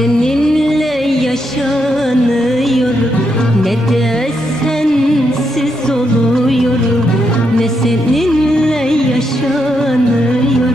seninle yaşanıyor. Ne de sensiz oluyor. Ne seninle yaşanıyor.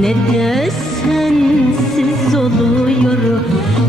Ne de sensiz oluyor.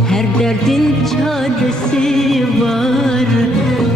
Her derdin çaresi var.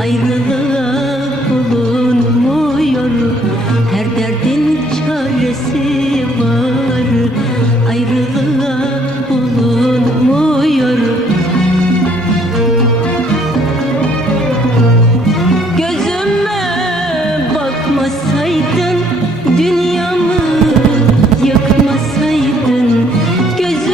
Ayrılığa bulunmuyor.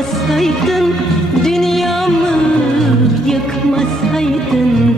yıkmasaydın Dünyamı yıkmasaydın.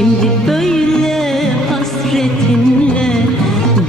Şimdi böyle hasretinle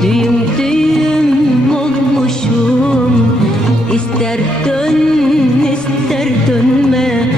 düğüm düğüm olmuşum. İster dön ister dönme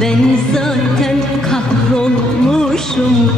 ben zaten kahrolmuşum.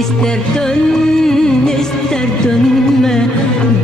İster dön ister dönme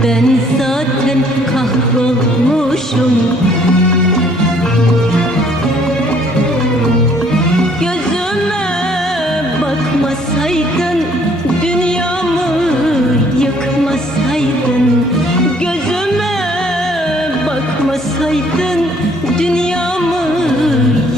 ben zaten kahrolmuşum. yıkmasaydın dünyamı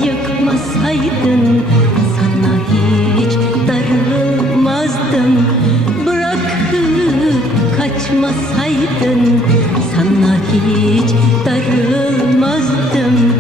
yıkmasaydın sana hiç darılmazdım. Bırakıp kaçmasaydın sana hiç darılmazdım.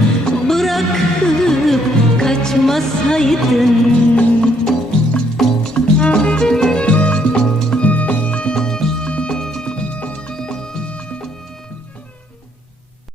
Bırakıp kaçmasaydın